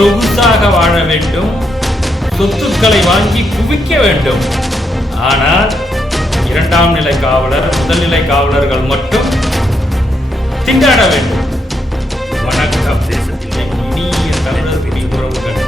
சொகுசாக வாழ வேண்டும். சொத்துக்களை வாங்கி குவிக்க வேண்டும். ஆனால் இரண்டாம் நிலை காவலர் முதல்நிலை காவலர்கள் மட்டும் திண்டாட வேண்டும். வணக்கம் இனிய தமிழர் குடி உறவுகள்.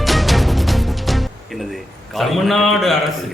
எனது தமிழ்நாடு அரசு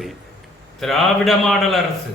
திராவிட மாடல் அரசு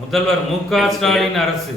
முதல்வர் மு க ஸ்டாலின் அரசு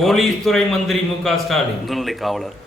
போலீஸ் துறை மந்திரி மு க ஸ்டாலின். முதுநிலை காவலர்.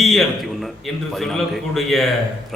ஈஎல் 21, என்று 14. சொல்லக்கூடிய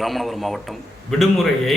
ராமநாதபுரம் மாவட்டம் விடுமுறையை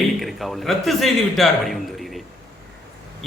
ரத்து செய்து விட்டார்கள். பணிவந்து வருகிறேன்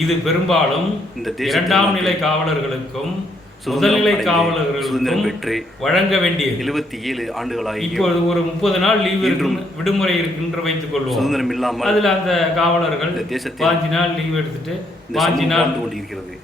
இது பெரும்பாலும் இந்த இரண்டாம் நிலை காவலர்களுக்கும் முதல்நிலை காவலர்களுக்கும் பெற்று வழங்க வேண்டியது. எழுபத்தி ஏழு ஆண்டுகளாகியும் இப்பொழுது ஒரு முப்பது நாள் லீவு இன்றும் விடுமுறை இருக்குன்னு வைத்துக் கொள்வோம். சுதந்திரம் இல்லாமல் அதுல அந்த காவலர்கள் பாஞ்சு நாள் லீவ் எடுத்துட்டு பாஞ்சு நாள் வாழ்ந்து கொண்டிருக்கிறது.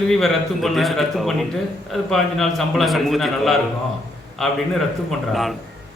லீவை ரத்து பண்ண ரத்து பண்ணிட்டு அது பாஞ்சு நாள் சம்பளம் நல்லா இருக்கும். அப்படின்னு ரத்து பண்றாங்க. நான்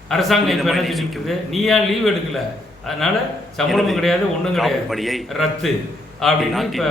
அரசாங்கம் சொல்லிருக்குது? நீ ஏன் லீவ் எடுக்கல? அதனால சம்பளமும் கிடையாது ஒண்ணும் கிடையாது. ரத்து. அப்படின்னு இப்ப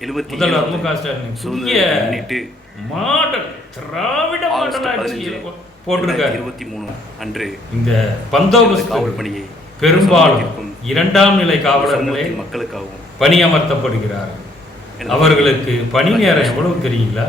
எழுபத்தி முதல்வர் மு க ஸ்டாலின் மாடல் திராவிட மாடல் போட்டிருக்காரு. இருபத்தி மூணு அன்று இந்த பந்தோபஸ்து காவல் பணியை பெரும்பாலும் இரண்டாம் நிலை காவலர்களே மக்களுக்காகவும் பணியமர்த்தப்படுகிறார்கள். அவர்களுக்கு பணி நேரம் எவ்வளவு தெரியுங்களா?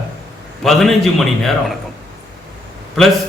பதினஞ்சு மணி நேரம். வணக்கம். ப்ளஸ்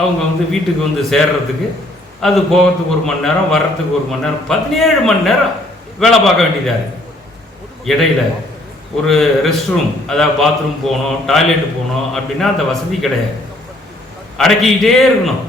அவங்க வந்து வீட்டுக்கு வந்து சேர்றதுக்கு அது போகிறதுக்கு ஒரு மணி நேரம் வர்றதுக்கு ஒரு மணி நேரம் பதினேழு மணி நேரம் வேலை பார்க்க வேண்டியதாக இருக்குது இடையில ஒரு ரெஸ்ட் ரூம் அதாவது பாத்ரூம் போகணும் டாய்லெட் போகணும் அப்படின்னா அந்த வசதி கிடையாது. அடக்கிக்கிட்டே இருக்கணும்.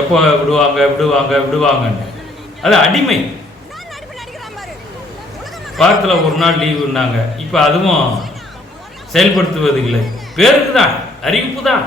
எப்போ விடுவாங்க விடுவாங்க விடுவாங்கன்னு. அது அடிமை. வாரத்தில் ஒரு நாள் லீவுன்னாங்க இப்போ அதுவும் செயல்படுத்துவது இல்லை பேருக்கு தான் அறிவிப்பு தான்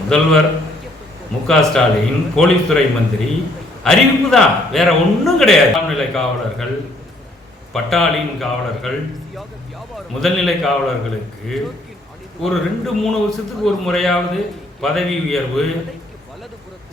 முதல்வர் மு க ஸ்டாலின் போலீஸ்துறை மந்திரி அறிவிப்பு தான் வேற ஒன்றும் கிடையாது. நிலை காவலர்கள் பட்டாளியின் காவலர்கள் முதல்நிலை காவலர்களுக்கு ஒரு ரெண்டு மூணு வருஷத்துக்கு ஒரு முறையாவது பதவி உயர்வு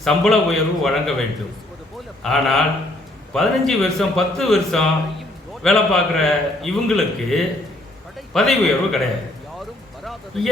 சம்பள உயர்வு வழங்க வேண்டும். ஆனால் பதினஞ்சு வருஷம் பத்து வருஷம் வேலை பார்க்குற இவங்களுக்கு பதவி உயர்வு கிடையாது.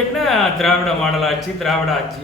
என்ன திராவிட மாடல் ஆட்சி திராவிட ஆட்சி?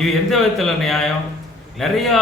இது எந்த விதத்தில் நியாயம்? நிறையா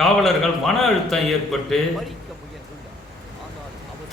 காவலர்கள் மன அழுத்தம் ஏற்பட்டு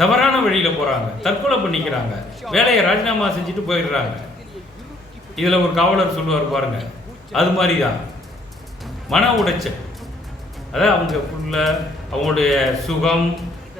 தவறான வழியில போறாங்க. தற்கொலை பண்ணிக்கிறாங்க. வேலையை ராஜினாமா செஞ்சுட்டு போயிடுறாங்க. இதுல ஒரு காவலர் சொல்லுவார் பாருங்க. அது மாதிரி தான் மன உடைச்சல். அதாவது அவங்க உள்ள அவங்களுடைய சுகம்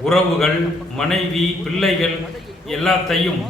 உறவுகள் மனைவி பிள்ளைகள் எல்லாத்தையும்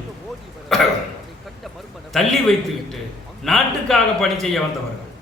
தள்ளி வைத்துவிட்டு நாட்டுக்காக பணி செய்ய வந்தவர்கள்.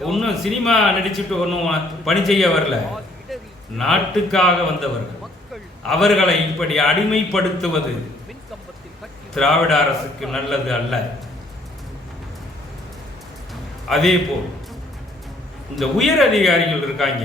ஒன்றும் சினிமா நடிச்சுட்டு ஒன்றும் பணி செய்ய வரல. நாட்டுக்காக வந்தவர்கள். அவர்களை இப்படி அடிமைப்படுத்துவது திராவிட அரசுக்கு நல்லது அல்ல. அதே போல் இந்த உயர் அதிகாரிகள் இருக்காங்க.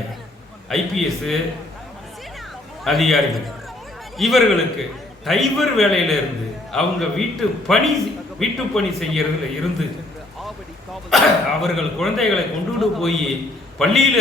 ஐபிஎஸ் அதிகாரிகள். இவர்களுக்கு டைவர் வேலையிலிருந்து அவங்க வீட்டு பணி வீட்டு பணி செய்யறதுல இருந்து அவர்கள் குழந்தைகளை கொண்டுட்டு போய் பள்ளியில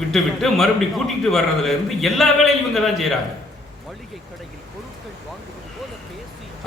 விட்டு விட்டு மறுபடி கூட்டிட்டு வர்றதுல இருந்து எல்லா வேலையும் இவங்க தான் செய்யறாங்க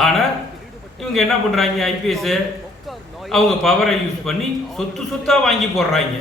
ஆனா இவங்க என்ன பண்றாங்க ஐபிஎஸ் அவங்க பவரை யூஸ் பண்ணி சொத்து சொத்தா வாங்கி போடுறாங்க.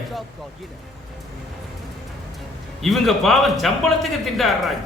இவங்க பாவம் சம்பளத்துக்கு திண்டாடுறாங்க.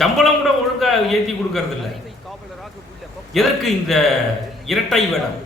சம்பளம் கூட ஒழுங்கா ஏத்தி கொடுக்கறது இல்ல எதற்கு இந்த இரட்டை வேடம்?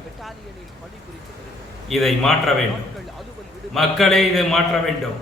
இதை மாற்ற வேண்டும். மக்களே இதை மாற்ற வேண்டும்.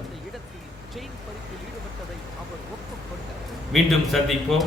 மீண்டும் சந்திப்போம்.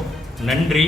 நன்றி.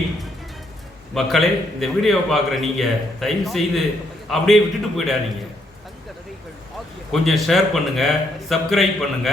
மக்களே இந்த வீடியோவை பார்க்குற நீங்கள் தயவு செய்து அப்படியே விட்டுட்டு போயிடாதீங்க. கொஞ்சம் ஷேர் பண்ணுங்க சப்ஸ்கிரைப் பண்ணுங்க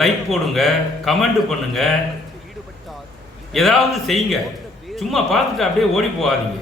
லைக் போடுங்க கமெண்ட் பண்ணுங்க. ஏதாவது செய்யுங்க. சும்மா பார்த்துட்டு அப்படியே ஓடி போகாதீங்க.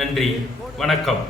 நன்றி வணக்கம்.